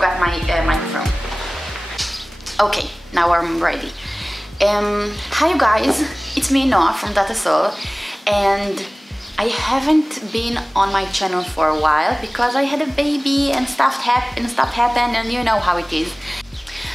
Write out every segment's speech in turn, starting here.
forgot my uh, microphone. Okay, now I'm ready. Um, hi, you guys. It's me, Noah from Tata Sol, and I haven't been on my channel for a while because I had a baby and stuff happened, stuff happened, and you know how it is.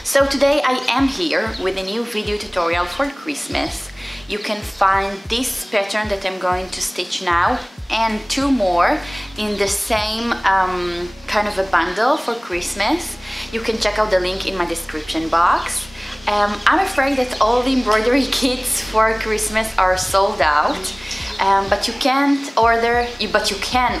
So today I am here with a new video tutorial for Christmas. You can find this pattern that I'm going to stitch now and two more in the same um, kind of a bundle for Christmas. You can check out the link in my description box. Um, I'm afraid that all the embroidery kits for Christmas are sold out, um, but you can't order, but you can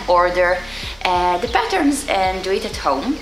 order uh, the patterns and do it at home.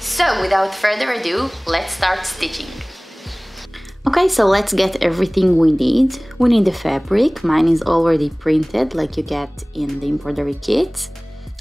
So without further ado, let's start stitching. Okay, so let's get everything we need. We need the fabric, mine is already printed like you get in the embroidery kit.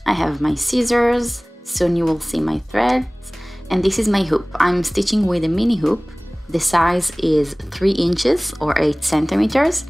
I have my scissors, soon you will see my threads, and this is my hoop. I'm stitching with a mini hoop. The size is 3 inches or 8 centimeters.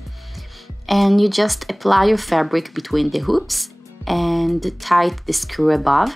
And you just apply your fabric between the hoops and tight the screw above.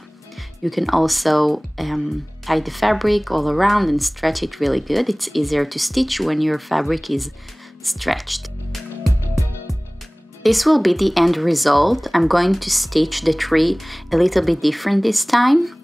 You can also um, tie the fabric all around and stretch it really good. It's easier to stitch when your fabric is stretched. This will be the end result. I'm going to stitch the tree a little bit different this time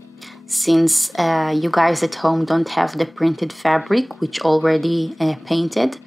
since uh, you guys at home don't have the printed fabric which already uh, painted.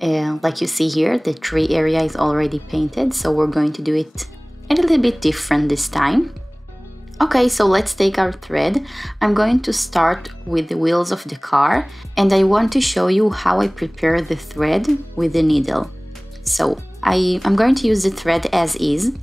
Uh, like you see here, the tree area is already painted, so we're going to do it a little bit different this time. Okay, so let's take our thread. I'm going to start with the wheels of the car and I want to show you how I prepare the thread with the needle. So I, I'm going to use the thread as is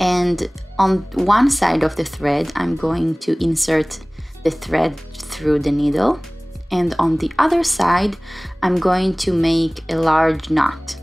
and on one side of the thread I'm going to insert the thread through the needle and on the other side I'm going to make a large knot.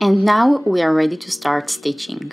And now we are ready to start stitching.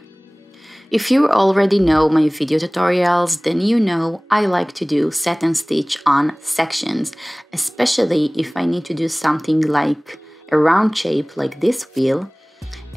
If you already know my video tutorials, then you know I like to do satin stitch on sections, especially if I need to do something like a round shape like this wheel,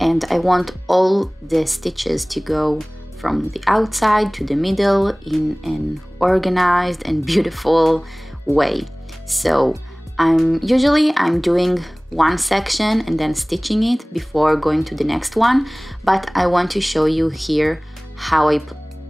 and I want all the stitches to go from the outside to the middle in an organized and beautiful way. So I'm usually I'm doing one section and then stitching it before going to the next one. But I want to show you here how I,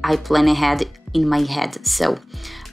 I plan ahead in my head. So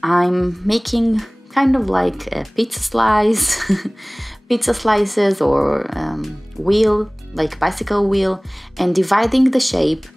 I'm making kind of like a pizza slice pizza slices or um, wheel like bicycle wheel and dividing the shape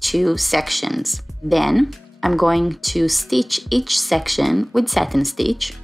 to sections. Then I'm going to stitch each section with satin stitch.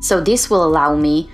So this will allow me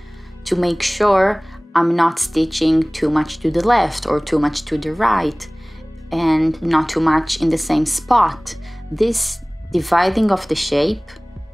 to make sure I'm not stitching too much to the left or too much to the right and not too much in the same spot. This dividing of the shape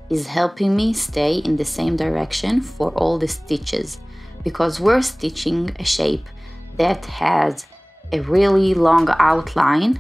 is helping me stay in the same direction for all the stitches because we're stitching a shape that has a really long outline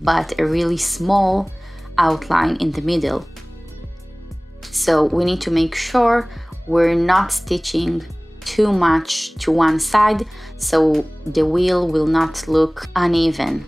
but a really small outline in the middle. So we need to make sure we're not stitching too much to one side so the wheel will not look uneven.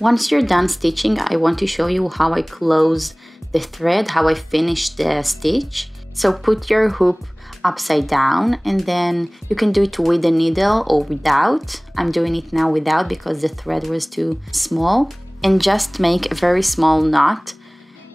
Once you're done stitching, I want to show you how I close the thread, how I finish the stitch. So put your hoop upside down and then you can do it with a needle or without. I'm doing it now without because the thread was too small and just make a very small knot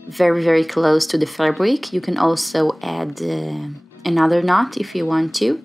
very very close to the fabric. You can also add uh, another knot if you want to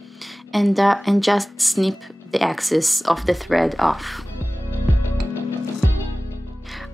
and uh, and just snip the excess of the thread off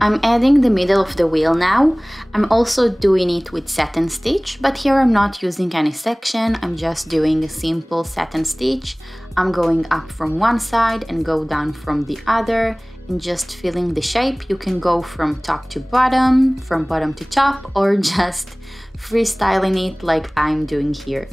I'm adding the middle of the wheel now. I'm also doing it with satin stitch, but here I'm not using any section, I'm just doing a simple satin stitch. I'm going up from one side and go down from the other and just filling the shape. You can go from top to bottom, from bottom to top, or just freestyling it like I'm doing here.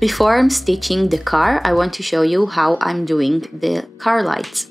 Before I'm stitching the car, I want to show you how I'm doing the car lights.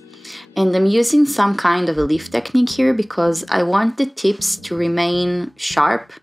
And I'm using some kind of a leaf technique here because I want the tips to remain sharp.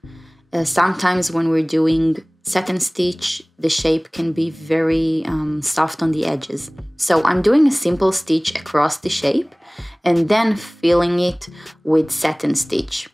Uh, sometimes when we're doing satin stitch, the shape can be very um, soft on the edges. So I'm doing a simple stitch across the shape and then filling it with satin stitch.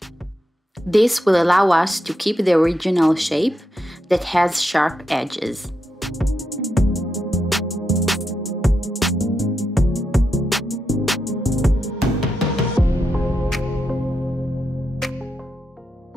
This will allow us to keep the original shape that has sharp edges.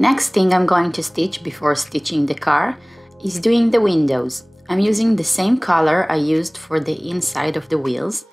Next thing I'm going to stitch before stitching the car is doing the windows. I'm using the same color I used for the inside of the wheels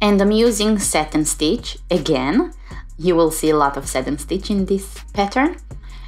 and I'm using satin stitch again. You will see a lot of satin stitch in this pattern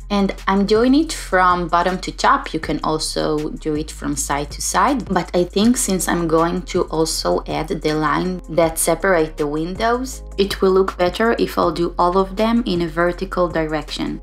and I'm doing it from bottom to top. You can also do it from side to side, but I think since I'm going to also add the line that separate the windows, it will look better if I'll do all of them in a vertical direction.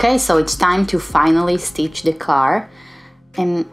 Okay, so it's time to finally stitch the car. And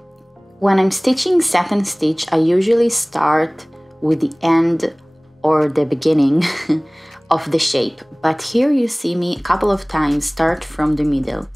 when I'm stitching satin stitch, I usually start with the end or the beginning of the shape. But here you see me a couple of times start from the middle.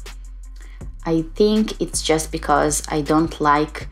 I think it's just because I don't like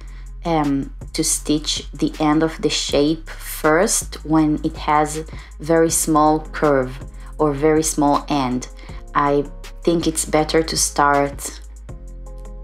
um, to stitch the end of the shape first when it has very small curve or very small end. I think it's better to start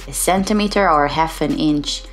a centimeter or half an inch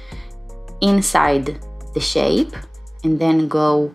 inside the shape and then go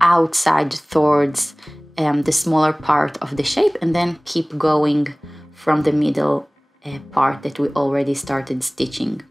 outside towards um, the smaller part of the shape and then keep going from the middle uh, part that we already started stitching.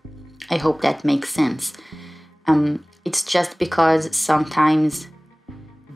I hope that makes sense. Um, it's just because sometimes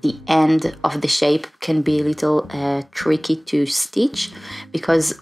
the end of the shape can be a little uh, tricky to stitch because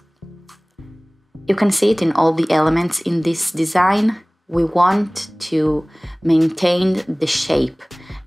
you can see it in all the elements in this design. We want to maintain the shape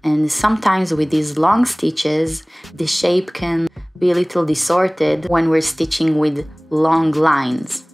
and sometimes with these long stitches the shape can be a little distorted when we're stitching with long lines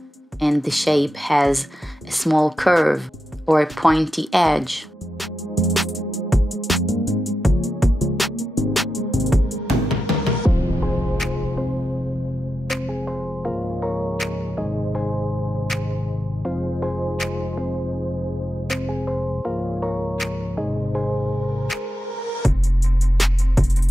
and the shape has a small curve or a pointy edge.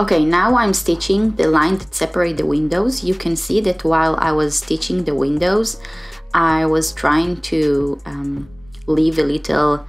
Okay, now I'm stitching the line that separate the windows. You can see that while I was stitching the windows, I was trying to um, leave a little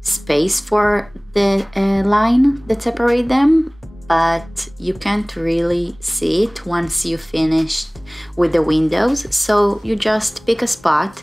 space for the uh, line that separate them, but you can't really see it once you finished with the windows. So you just pick a spot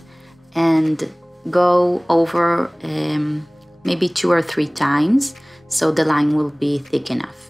and go over um, maybe two or three times so the line will be thick enough.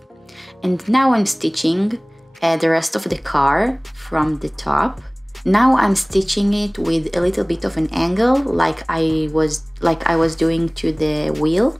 And now I'm stitching uh, the rest of the car from the top. Now I'm stitching it with a little bit of an angle like I was like I was doing to the wheel.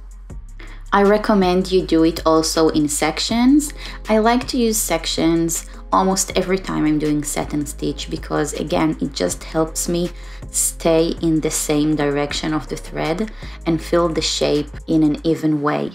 I recommend you do it also in sections. I like to use sections almost every time I'm doing satin stitch because again it just helps me stay in the same direction of the thread and fill the shape in an even way.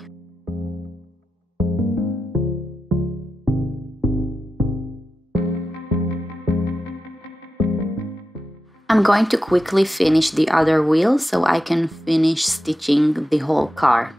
I'm going to quickly finish the other wheel so I can finish stitching the whole car.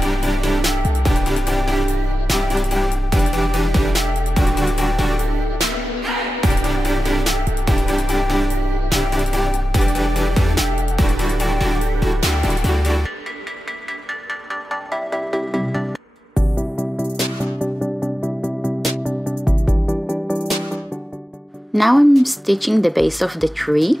Stitching the base of the tree.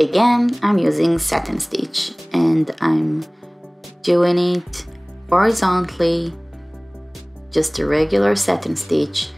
Again, I'm using satin stitch and I'm doing it horizontally, just a regular satin stitch.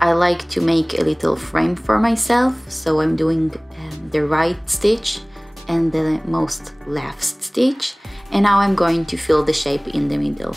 I like to make a little frame for myself, so I'm doing um, the right stitch and the most left stitch. And now I'm going to fill the shape in the middle.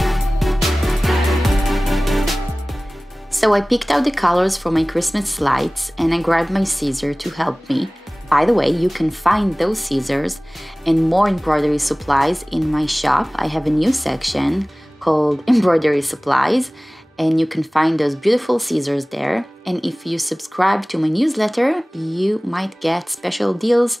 So I picked out the colors for my Christmas lights and I grabbed my scissor to help me. By the way, you can find those scissors and more embroidery supplies in my shop. I have a new section called Embroidery Supplies and you can find those beautiful scissors there. And if you subscribe to my newsletter, you might get special deals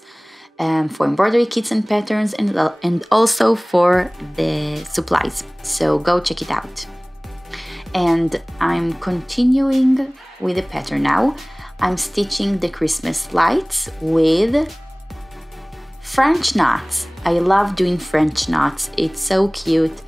um, for embroidery kits and patterns and, and also for the supplies. So go check it out and I'm continuing with the pattern now. I'm stitching the Christmas lights with French knots. I love doing French knots. It's so cute.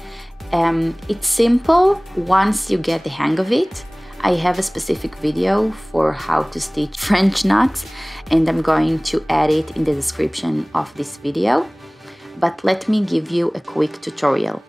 Um, it's simple once you get the hang of it. I have a specific video for how to stitch French knots and I'm going to add it in the description of this video. But let me give you a quick tutorial.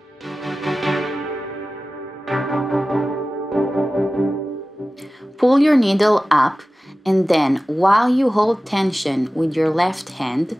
Pull your needle up and then while you hold tension with your left hand,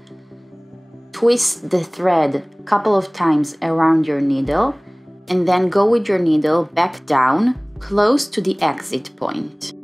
twist the thread a couple of times around your needle and then go with your needle back down close to the exit point.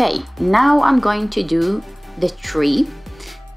Okay, now I'm going to do the tree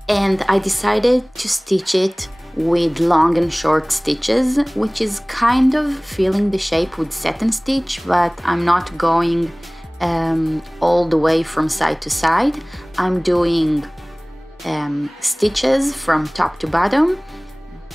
and I decided to stitch it with long and short stitches, which is kind of filling the shape with satin stitch, but I'm not going um, all the way from side to side. I'm doing um, stitches from top to bottom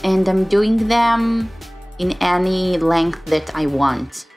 and I'm doing them in any length that I want.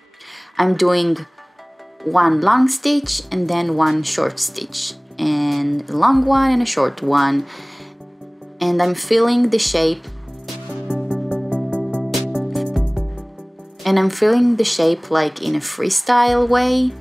I'm doing one long stitch and then one short stitch and a long one and a short one. And I'm filling the shape. And I'm filling the shape like in a freestyle way.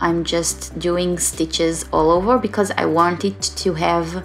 I'm just doing stitches all over because I wanted to have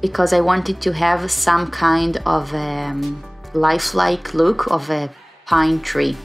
because I wanted to have some kind of um, lifelike look of a pine tree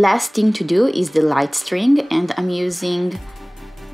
Last thing to do is the light string and I'm using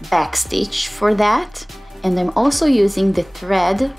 backstitch for that. And I'm also using the thread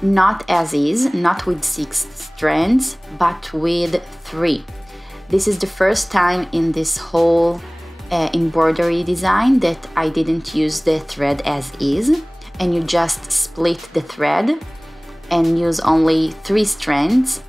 not as is, not with six strands, but with three. This is the first time in this whole uh, embroidery design that I didn't use the thread as is. And you just split the thread and use only three strands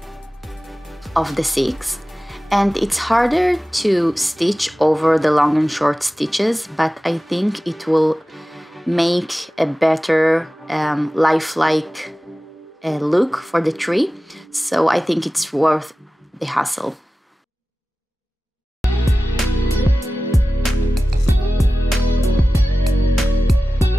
of the six and it's harder to stitch over the long and short stitches but I think it will make a better um, lifelike uh, look for the tree so I think it's worth the hassle.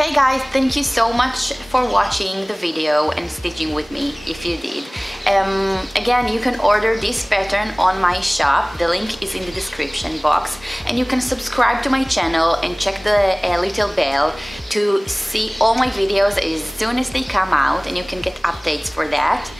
Okay guys, thank you so much for watching the video and stitching with me if you did. Um, again, you can order this pattern on my shop, the link is in the description box and you can subscribe to my channel and check the uh, little bell to see all my videos as soon as they come out and you can get updates for that.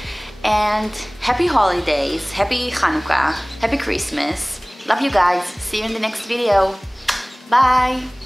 And happy holidays, happy Hanukkah, happy Christmas. Love you guys, see you in the next video. Bye!